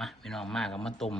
มาพี่น้องมากับมาต้ม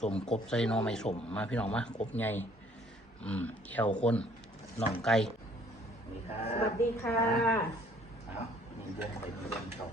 สมกบใส่หนอไม่สมมาพี่น้องมากบใหญ่อืมแก้วคนน่องไก่นี่ครัสวับสดีค่ะ เอานี่เดือนไปเดือนเขา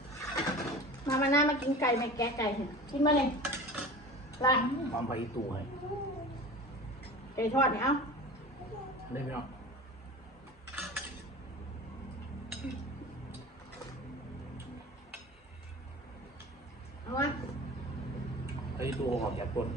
มามาหน้ามากินไก่ไม่แกะไก่เห็นกินมาเลยล้างพร้อมไปตู้ให้ไก่ทอดเนี่ยเอาได้พี่น้องเอาวะ ไปตู้ออกจากคน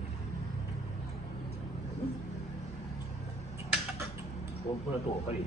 ผมเพื่อตัวก็ดี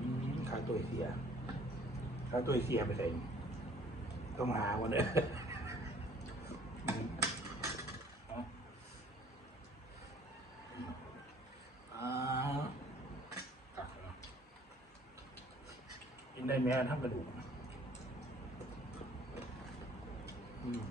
อืมขาตัวเสียขาตัวเสียไปใส่ต้องหาวันเด้อมเอาอ่าตักเอากิน ได้ไหมทั้งกระดูกอืม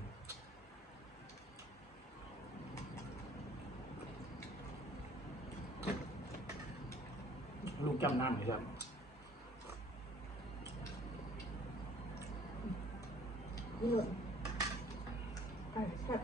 ลูกจำน้ำหน่อยครับนี่เลยไก่แซ่บ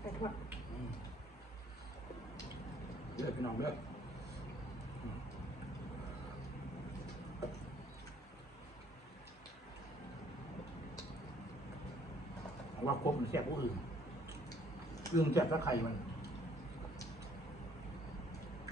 ไก่ทอดอืมเลือกพี่น้องเลือกอืมเอา ว่าครบมันแซ่บผู้อื่นเครื่องแซ่บถ้าไข่มัน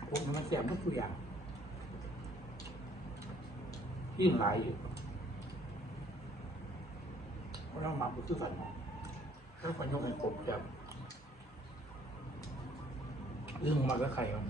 ครบมันแซ่บทุกอย่างที่หลายอยู่เพราะเราหมักไปคือกันถ้าคนยกให้ครบแซ่บเรื่องมาก็ไข่มัน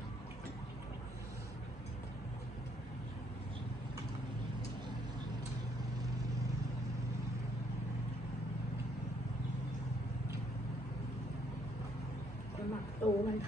ไปหมักตูมัน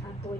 ขาตุย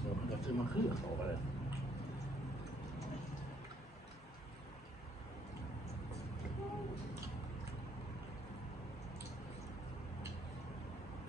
เดี๋ยวมันจะ ซื้อมาคือเขาไปเลย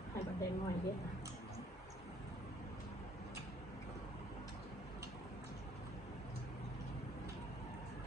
ไข่บันไดหน่อยเยอะนะ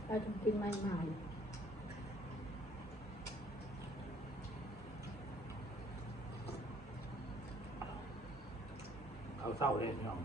เราจงกินใหม่ๆเขาเศร้าเลยพี่น้อง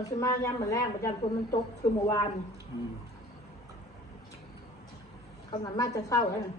ออชิมาย่ำมาแรกประจันคนมันตกคือเมื่อวานอืมกำลังมาจะเศร้าแล้วนะ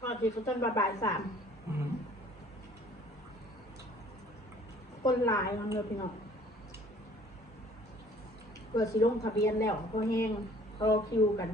พอทีเขาต้นบ่ายสามอืมคนหลายมันเลยพี่น้องเพื่อสิลงทะเบียนแล้วก็แห้งรอคิวกัน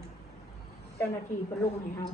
เจ้าหน้าที่เป็นลงให้เฮา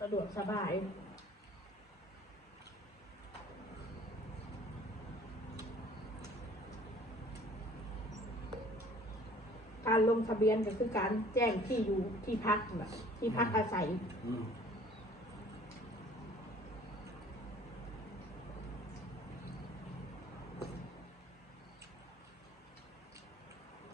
สะดวกสบาย การลงทะเบียนก็คือการแจ้งที่อยู่ที่พักแบบที่พักอาศัย อืม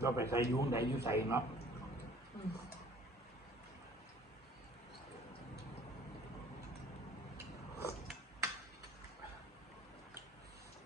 เราไปใส่ยุ้งไหนยุ้ใส่เนาะอืม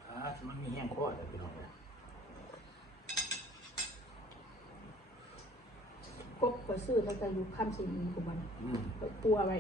อ่ามันมีแห้งคอเลยพี่น้องเลย กบก็ซื้อแล้วก็อยู่ข้ามสินของมันอืมไปปัวไว้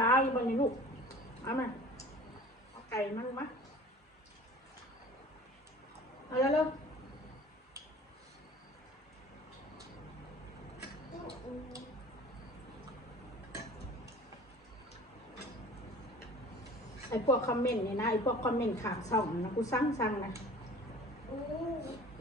ลาอยู่บนนี้ลูกเอามาเอาไก่มาลูกมาเอาแล้วเร็วไอ้พวกคอมเมนต์นี่นะไอ้พวกคอมเมนต์ขามส่องนะกูสั่งสั่งนะ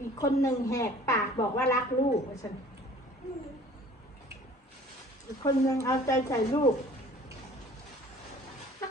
อีกคนหนึ่งแหกปากบอกว่ารักลูกฉันอีกคนหนึ่งเอาใจใส่ลูก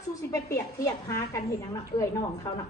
ซูสิไปเปรียบเทียบหากันเห็นยังเนาะเอ่ยน้องเขาเนาะ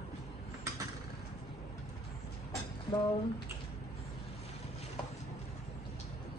เบง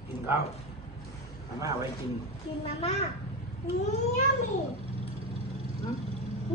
กินข้าวอาม่าไว้กินกินมาม่าเนี่ยมีอืม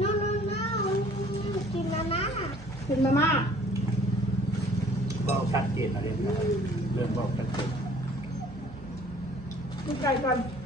น้องน้องน้องกินมาม่ากินมาม่าบอกชัดเจนอะไรนะเรื่องบอกชัดเจนกินไก่ก่อนกินมาม่า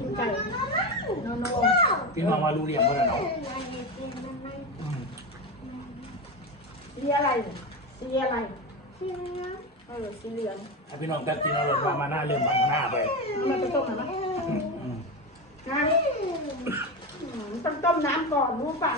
กินไก่มาม่าโนโนพี่น้องมารู้เรียงว่าเนาะกินมาม่าอืมสีอะไรสีอะไรกินนะเออสีเหลืองให้พี่น้องแป๊บกินเอารถมามาหน้าเริ่มพัฒนาไปเอามันไปต้มหน่อยไหมอืมอืมนะอืมต้องต้มน้ำก่อนรู้เปล่า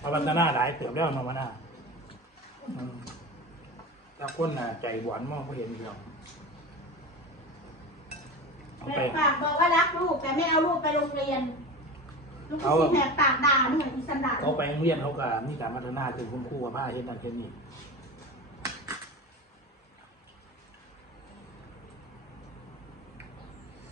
เอาพัฒนาหลายเติบแล้วมามาหน้าอืมถ้าคนน่ะใจหวานมองเขาเห็นเดียว เอาแหไป กปากบอกว่ารักลูกแต่ไม่เอาลูกไปโรงเรียน ลูกเอา ที่แหกปากด่าไม่เหมือนอีสันดาลเขาไปโรงเรียนเขาก็มีการพัฒนาคือคุณครูว่าผ้าเห็นนั่นเห็นนี่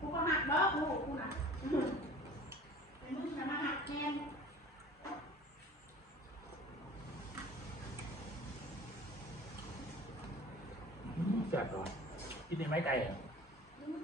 กูก็หักดอกลูกกูน่ะอืมไอ้มึงจะมาหักแทนอืมแซ่บก่อนกินได้ไหมไก่อะมึง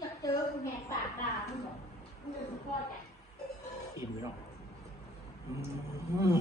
จะเจอกูแหกปาด่ามึงเหรอมึงจะพ่อใจอิ่มพี่น้องอืม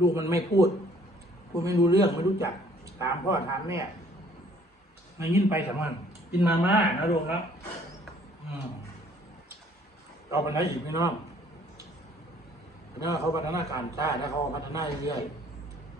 ลูกมันไม่พูด พูดไม่รู้เรื่องไม่รู้จัก ถามพ่อถามแม่ไม่ยินไปสำคัญกินมาม่านะลูกครับอืมต่อไปไหนอีกพี่น้อง ถ้าเขาพัฒนาการช้าถ้าเขาพัฒนาเรื่อย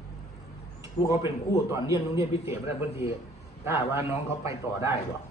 ๆลูกเขาเป็นครู่ตอนเรียนโรงเรียนพิเศษไม่ได้เพิ่นทีถ้าว่าน้องเขาไปต่อได้หรอก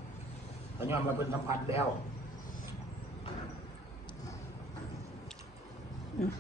เขายอมมาเป็นสัมพันธ์แล้วอืม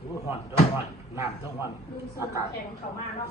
โอ้ยห่อนต้องห่อนน้ำต้องห่อนลุงซื้อาอกาศ แข็งเขามาเนาะ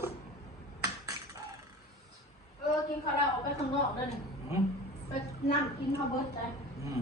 เออ กินข้าวแล้วออกไปข้างนอกเด้วยนี่อืมไปนั่งกินข้าวเบิร์ดใจอืม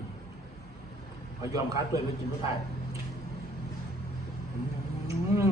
พอยอมค้าตัวไปกินไม่ได้อืม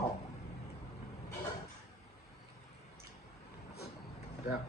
ของครับ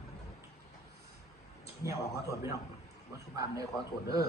เนี่ยออกขอตรวจพี่น้องวัดสุพรรณในขอตรวจเด้อ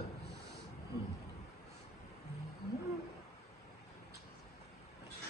อืม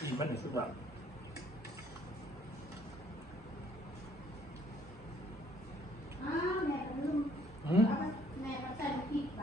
อีกมันหนึ่งสุดแบบอ้าวแม่ก็ลืม อืม เอาไปแม่ก็ใส่มาพริกไป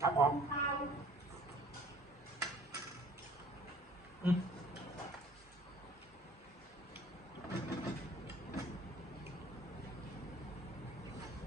ครับผม ข้าวอืม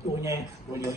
ตัวใหญ่ตัวเดียว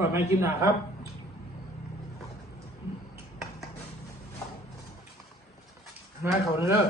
ก่อนไปกินหนาครับมาเขาเด้อ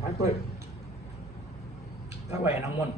还对。 ยถ้าไหวน้องมนต์